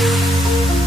na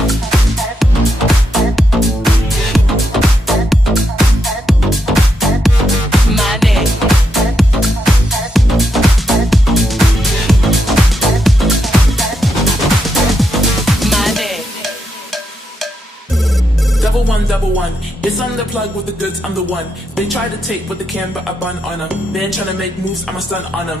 take what they can, but I bun on them. They ain't trying to make moves, I'm a stun on them.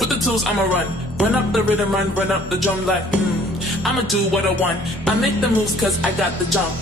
With the tools, I'ma run. Run up the rhythm, run, run up the drum like, mm. I'ma do what I want. I make the moves cause I got the jump.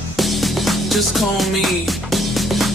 Just call me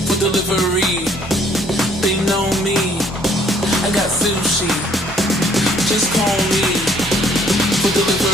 for delivery. They know me. I got sushi. Just call me for delivery.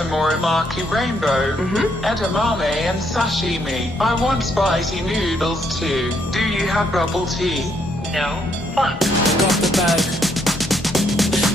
I have rainbow, mm-hmm. edamame and sashimi? I want spicy noodles too. Do you have bubble tea? No. Fuck. I got the bag.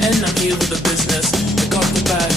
And I'm here with the business. I got the bag.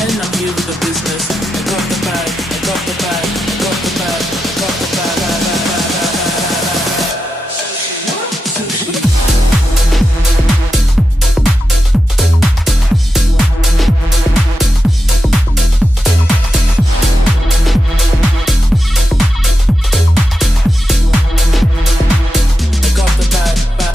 And I'm here with the business.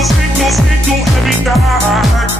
I see you every night.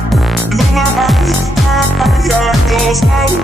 And on my eyes, I, I, I, your smile.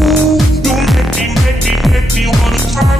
Ooh, you make me, make me, make me wanna try.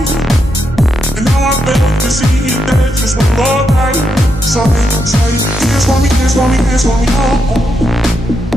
And now I'm begging to see you dance just one more time. Say, say, dance for me, dance for me, dance for me.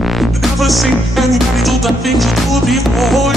I never seen anybody do the things you do before.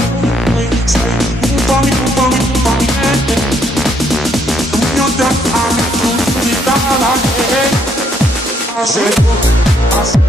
Say, move for me, move for me, me, I said, I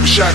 Ball with Shaq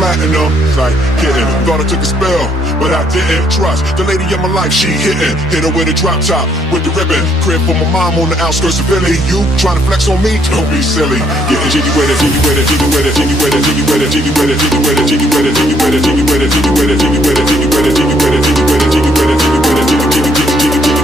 flatten them. Like kidding. Thought I took a spell, but I didn't trust the lady of my life. She hitting, hit her with a drop top with the ribbon. Crib for my mom on the outskirts of Philly. You trying to flex on me? Don't be silly. Getting jiggy with it, jiggy with it, jiggy with it, jiggy with it, jiggy with it, jiggy with it, jiggy with it, jiggy with it, jiggy with it, jiggy with it, jiggy with it, jiggy with it, jiggy with it, jiggy with it, jiggy with it, jiggy with it, jiggy with it, jiggy jiggy jiggy jiggy jiggy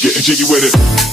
Getting jiggy with it.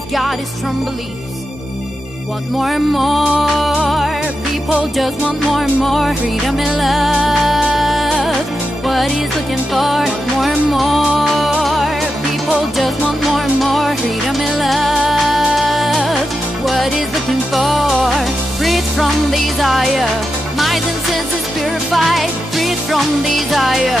everybody's from beliefs. Want more and more, people just want more and more freedom and love. What he's looking for, want more and more, people just want more and more freedom and love. What he's looking for, freed from desire, mind and senses purified, freed from desire,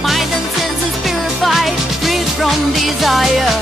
mind and senses purified, freed from desire.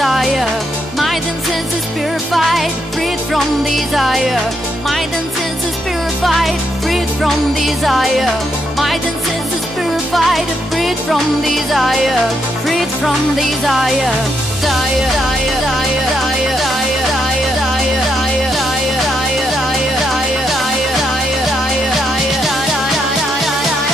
desire. Mind and senses purified, freed from desire. Mind and senses purified, freed from desire. Mind and senses purified, freed from desire. Freed from desire.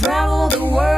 Travel the world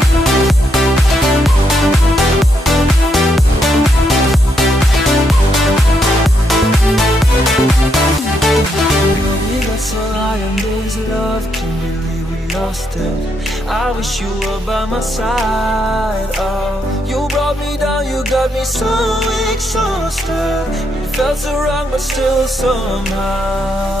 exhausted it felt so wrong, but still somehow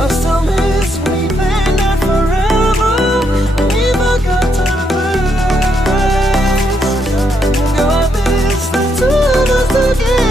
I still miss weeping not forever. I miss the two of us.